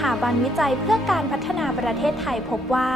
ถาบันวิจัยเพื่อการพัฒนาประเทศไทยพบว่า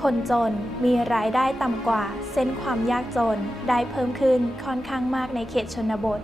คนจนมีรายได้ต่ำกว่า เส้นความยากจนได้เพิ่มขึ้นค่อนข้างมากในเขตชนบท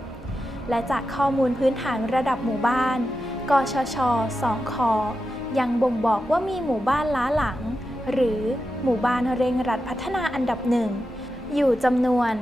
และจากข้อมูลพื้นฐานระดับหมู่บ้าน กชช2คอยังบ่งบอกว่ามีหมู่บ้านล้าหลัง หรือหมู่บ้านเร่งรัดพัฒนาอันดับหนึ่งอยู่จำนวน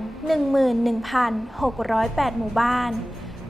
11,608 หมู่บ้าน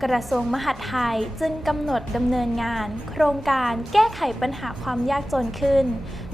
กระทรวงมหาดไทยจึงกำหนดดำเนินงาน โครงการแก้ไขปัญหาความยากจนขึ้น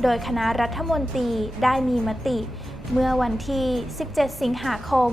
โดยคณะรัฐมนตรีได้มีมติ เมื่อวันที่ 17 สิงหาคม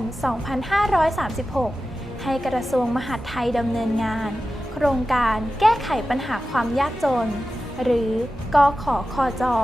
2536 ให้กระทรวงมหาดไทยดำเนินงาน โครงการแก้ไขปัญหาความยากจน หรือกขอคอจอ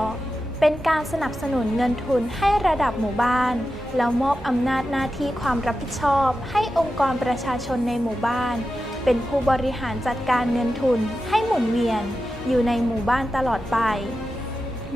เป็นการสนับสนุนเงินทุนให้ระดับหมู่บ้าน แล้วมอบอำนาจหน้าที่ความรับผิดชอบ ให้องค์กรประชาชนในหมู่บ้าน เป็นผู้บริหารจัดการเงินทุนให้หมุนเวียน อยู่ในหมู่บ้านตลอดไป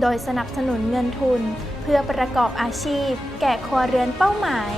โดยสนับสนุนเงินทุน เพื่อประกอบอาชีพ แก่ครัวเรือนเป้าหมาย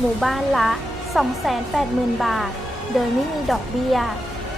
หมู่บ้านละ 280,000 บาท โดยไม่มีดอกเบี้ย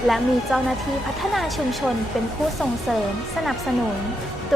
และมีเจ้าหน้าที่พัฒนาชุมชนเป็นผู้ส่งเสริมสนับสนุน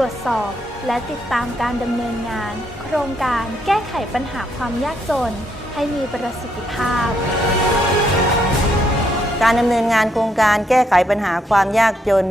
ตรวจสอบและติดตามการดำเนินงาน โครงการแก้ไขปัญหาความยากจน ให้มีประสิทธิภาพ การดำเนินงานโครงการแก้ไขปัญหาความยากจน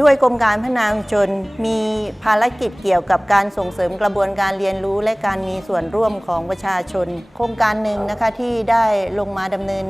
ด้วยกรมการพัฒนาชุมชน มีภารกิจเกี่ยวกับการส่งเสริมกระบวนการเรียนรู้ และการมีส่วนร่วมของประชาชน โครงการหนึ่งนะคะที่ได้ลงมาดำเนิน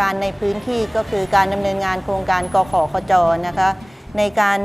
การในพื้นที่ก็คือการดำเนินงานโครงการกขขจนะคะในการ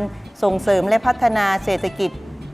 ส่งเสริมและพัฒนาเศรษฐกิจ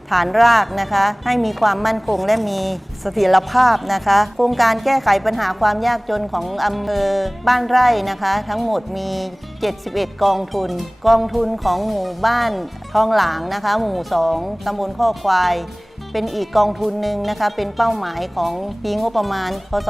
ฐานรากนะคะ ให้มีความมั่นคงและมีเสถียรภาพนะคะ โครงการแก้ไขปัญหาความยากจนของอำเภอบ้านไร่นะคะ ทั้งหมดมี 71 กองทุน กองทุนของหมู่บ้านทองหลางนะคะ หมู่ 2ตำบลข้อควาย เป็นอีกกองทุนหนึ่งนะคะ เป็นเป้าหมายของปีงบประมาณ พศ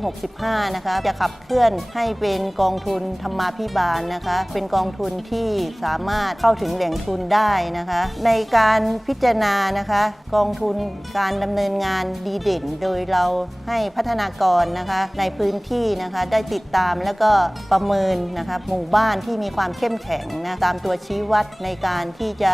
2565 นะคะ จะขับเคลื่อนให้เป็นกองทุนธรรมาภิบาลนะคะ เป็นกองทุนที่สามารถเข้าถึงแหล่งทุนได้นะคะ ในการพิจารณานะคะ กองทุนการดำเนินงานดีเด่น โดยเราให้พัฒนากรนะคะ ในพื้นที่นะคะได้ติดตามแล้วก็ประเมินนะคะหมู่บ้านที่มีความเข้มแข็งนะตามตัวชี้วัดในการที่จะ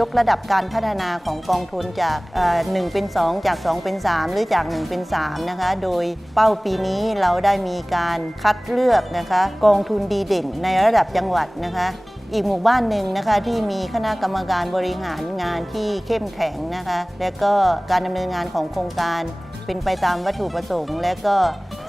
ยกระดับการพัฒนาของกองทุนจากเอ่อ1เป็น 2 จาก 2 เป็น 3 หรือจาก 1 เป็น3นะคะโดยเป้าปีนี้เราได้มีการคัดเลือกนะคะกองทุนดีเด่นในระดับจังหวัดนะคะอีกหมู่บ้านหนึ่งนะคะที่มีคณะกรรมการบริหารงานที่เข้มแข็งนะคะและก็การดำเนินงานของโครงการ เป็นไปตามวัตถุประสงค์ และก็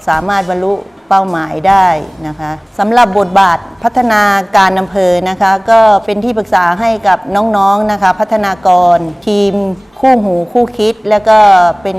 สามารถบรรลุเป้าหมายได้นะคะสำหรับบทบาทพัฒนาการอำเภอนะคะ ก็เป็นที่ปรึกษาให้กับน้องๆนะคะพัฒนากรทีมคู่หูคู่คิด แล้วก็เป็น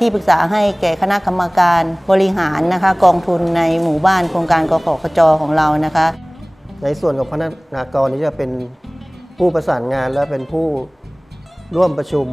ที่ปรึกษาให้แก่คณะกรรมการบริหารนะคะ กองทุนในหมู่บ้านโครงการกขขจของเรานะคะ ในส่วนของพนักงานกรนี้จะเป็นผู้ประสานงานและเป็นผู้ร่วมประชุม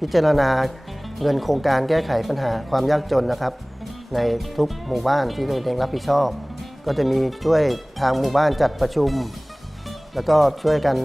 พิจารณา เงินโครงการแก้ไขปัญหาความยากจนนะครับ ในทุกหมู่บ้านที่ตัวเองรับผิดชอบ ก็จะมีช่วยทางหมู่บ้านจัดประชุม แล้วก็ช่วยกัน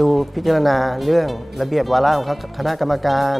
ดูพิจารณาเรื่องระเบียบวาระของคณะกรรมการ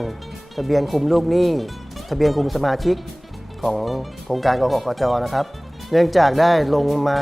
ทะเบียนคุมลูกหนี้ ทะเบียนคุมสมาชิกของโครงการกกจนะครับ เนื่องจากได้ลงมา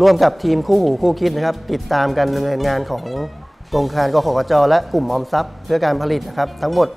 ร่วมกับทีมคู่หูคู่คิดนะครับ ติดตามการดำเนินงานของโครงการกกจและกลุ่มออมทรัพย์ เพื่อการผลิตนะครับ ทั้งหมด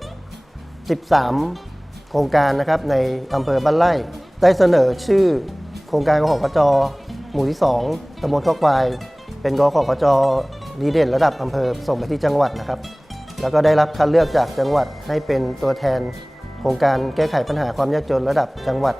13 โครงการนะครับในอำเภอบ้านไร่ ได้เสนอชื่อโครงการกขกจหมู่ที่ 2ตำบลข้อควาย เป็นกขกจดีเด่นระดับอำเภอส่งไปที่จังหวัดนะครับ แล้วก็ได้รับคัดเลือกจากจังหวัดให้เป็นตัวแทน โครงการแก้ไขปัญหาความยากจนระดับจังหวัด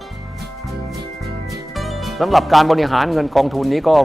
สำหรับการบริหารเงินกองทุนนี้ก็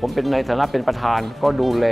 ผมเป็นในฐานะเป็นประธาน ก็ดูแล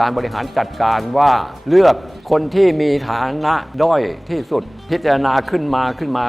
การบริหารจัดการว่าเลือก คนที่มีฐานะด้อยที่สุดพิจารณาขึ้นมาขึ้นมา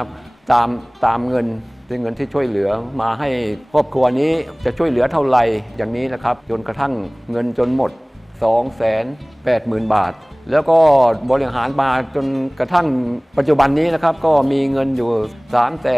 ตามตามเงินเป็นเงินที่ช่วยเหลือมาให้ครอบครัวนี้จะช่วยเหลือเท่าไหร่อย่างนี้นะครับจนกระทั่งเงินจนหมด 2 8 0 0 0 0 บาท แล้วก็บริหารมาจนกระทั่งปัจจุบันนี้นะครับก็มีเงินอยู่ 3 1 5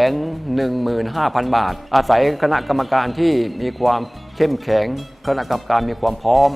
0 0 0 บาท อาศัยคณะกรรมการที่มีความเข้มแข็ง คณะกรรมการมีความพร้อม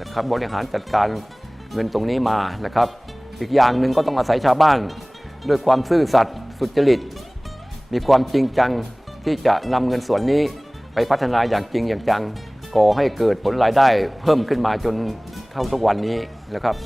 นะครับบริหารจัดการ เงินตรงนี้มานะครับ อีกอย่างหนึ่งก็ต้องอาศัยชาวบ้าน ด้วยความซื่อสัตย์สุจริต มีความจริงจังที่จะนำเงินส่วนนี้ไปพัฒนาอย่างจริงอย่างจังก่อให้เกิดผลรายได้เพิ่มขึ้นมาจนเท่าทุกวันนี้นะครับ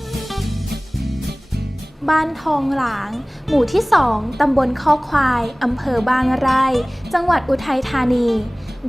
บ้านทองหลาง หมู่ที่ 2 ตำบลข้อควาย อำเภอบางไร่ จังหวัดอุทัยธานี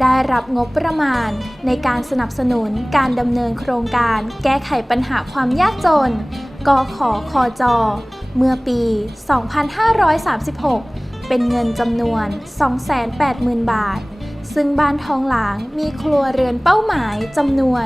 ได้รับงบประมาณในการสนับสนุนการดำเนินโครงการแก้ไขปัญหาความยากจน กขอคอจเมื่อปี 2536 เป็นเงินจำนวน 280,000 บาท ซึ่งบ้านทองหลางมีครัวเรือนเป้าหมายจำนวน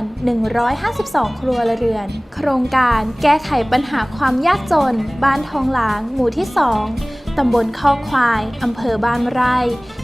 152 ครัวเรือน โครงการแก้ไขปัญหาความยากจน บ้านทองหลางหมู่ที่ 2 ตำบลข้อควาย อำเภอบ้านไร่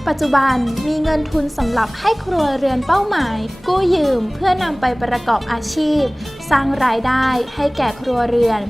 ปัจจุบันมีเงินทุนสำหรับให้ครัวเรือนเป้าหมาย กู้ยืมเพื่อนำไปประกอบอาชีพ สร้างรายได้ให้แก่ครัวเรือน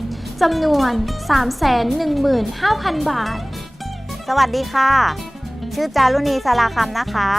จำนวน 315,000 บาท สวัสดีค่ะ ชื่อจารุณีสาราคำนะคะ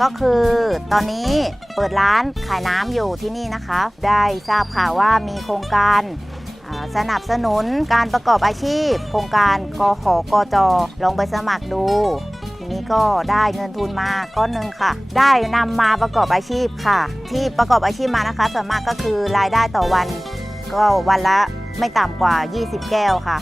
ก็คือตอนนี้เปิดร้านขายน้ำอยู่ที่นี่นะคะ ได้ทราบข่าวว่ามีโครงการสนับสนุนการประกอบอาชีพ โครงการกขกจลองไปสมัครดู ทีนี้ก็ได้เงินทุนมาก้อนหนึ่งค่ะ ได้นำมาประกอบอาชีพค่ะ ที่ประกอบอาชีพมานะคะส่วนมากก็คือรายได้ต่อวัน ก็วันละไม่ต่ำกว่า 20 แก้วค่ะ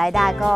รายได้ก็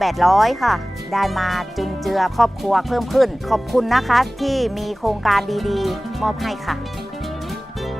7-800 ค่ะ ได้มาจุนเจือครอบครัวเพิ่มขึ้น ขอบคุณนะคะที่มีโครงการดีๆ มอบให้ค่ะ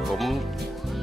ผม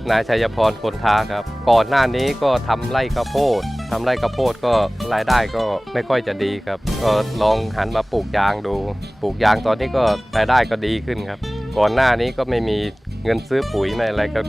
นายชัยพรคนท้าครับ ก่อนหน้านี้ก็ทำไร่ข้าวโพดทำไร่ข้าวโพดก็รายได้ก็ไม่ค่อยจะดีครับ ก็ลองหันมาปลูกยางดู ปลูกยางตอนนี้ก็รายได้ก็ดีขึ้นครับ ก่อนหน้านี้ก็ไม่มีเงินซื้อปุ๋ยไม่อะไรก็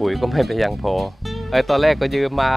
ปุ๋ยก็ไม่เพียงพอไอ้ตอนแรกก็ยืมมา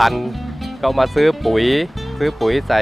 6,000 ก็มาซื้อปุ๋ย ซื้อปุ๋ยใส่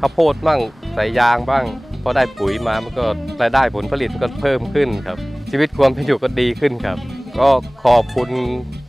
ข้าวโพดบ้างใส่ยางบ้างพอได้ปุ๋ยมามันก็รายได้ผลผลิตก็เพิ่มขึ้นครับ ชีวิตความเป็นอยู่ก็ดีขึ้นครับ ก็ขอบคุณ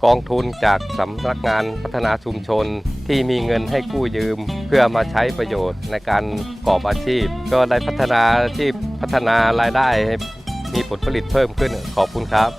กองทุนจากสำนักงานพัฒนาชุมชนที่มีเงินให้กู้ยืม เพื่อมาใช้ประโยชน์ในการประกอบอาชีพ ก็ได้พัฒนาอาชีพพัฒนารายได้ให้มีผลผลิตเพิ่มขึ้นขอบคุณครับ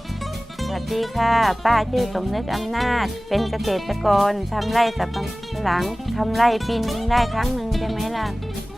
วัสดีค่ะ ป้าชื่อสมนึกอำนาจ เป็นเกษตรกรทำไร่สับปะหลังทำไร่ปีนึงได้ครั้งหนึ่งใช่ไหมล่ะ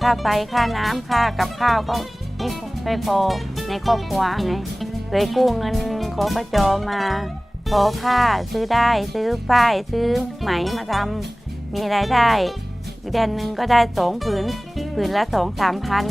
ค่าไฟค่าน้ำค่ากับข้าวก็ไม่พอไม่พอในครอบครัวไงเลยกู้เงินขอประจอมาพอผ้าซื้อได้ซื้อฝ้ายซื้อไหมมาทำมีรายได้เดือนหนึ่งก็ได้สองผืนผืนละสองสามพัน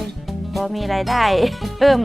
พอมีรายได้เพิ่ม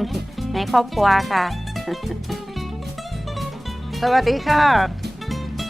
ในครอบครัวค่ะ สวัสดีค่ะ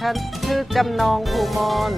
ฉันชื่อจำนองภูมอน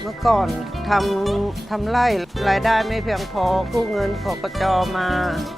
เมื่อก่อนทำทำไร่รายได้ไม่เพียงพอกู้เงินขอกจอมา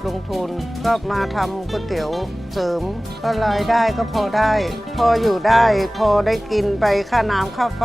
ลงทุน ก็มาทำก๋วยเตี๋ยวเสริม ก็รายได้ก็พอได้ พออยู่ได้พอได้กินไปค่าน้ำค่าไฟ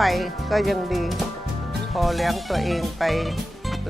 ก็ยังดี พอเลี้ยงตัวเองไป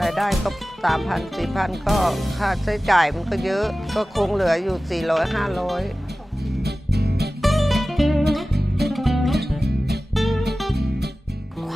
รายได้ก็สามพันสี่พันก็ค่าใช้จ่ายมันก็เยอะ ก็คงเหลืออยู่400 500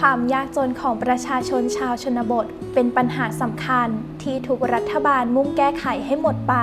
ความยากจนของประชาชนชาวชนบท เป็นปัญหาสำคัญที่ทุกรัฐบาลมุ่งแก้ไขให้หมดไป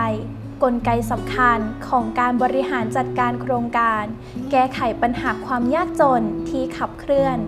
กลไกสำคัญของการบริหารจัดการโครงการ แก้ไขปัญหาความยากจนที่ขับเคลื่อน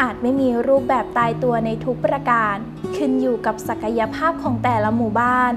อาจไม่มีรูปแบบตายตัวในทุกประการ ขึ้นอยู่กับศักยภาพของแต่ละหมู่บ้าน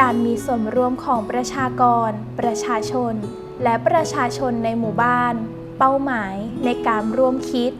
การมีส่วนร่วมของประชากร ประชาชน และประชาชนในหมู่บ้าน เป้าหมายในการร่วมคิด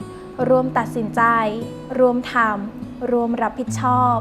ร่วมตัดสินใจร่วมทำร่วมรับผิดชอบ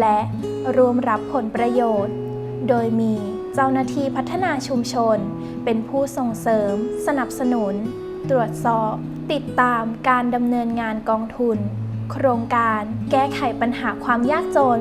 และร่วมรับผลประโยชน์ โดยมีเจ้าหน้าที่พัฒนาชุมชน เป็นผู้ส่งเสริม สนับสนุน ตรวจสอบ ติดตามการดำเนินงานกองทุน โครงการแก้ไขปัญหาความยากจน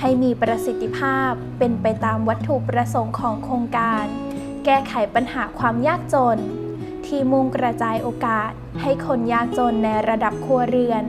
ให้มีประสิทธิภาพเป็นไปตามวัตถุประสงค์ของโครงการ แก้ไขปัญหาความยากจน ที่มุ่งกระจายโอกาสให้คนยากจนในระดับครัวเรือน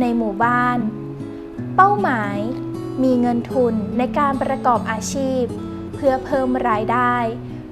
ในหมู่บ้าน เป้าหมาย มีเงินทุนในการประกอบอาชีพ เพื่อเพิ่มรายได้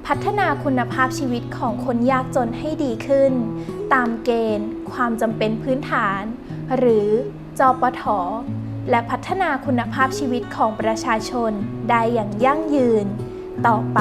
พัฒนาคุณภาพชีวิตของคนยากจนให้ดีขึ้น ตามเกณฑ์ ความจำเป็นพื้นฐาน หรือจปทและพัฒนาคุณภาพชีวิตของประชาชนได้อย่างยั่งยืน ต่อไป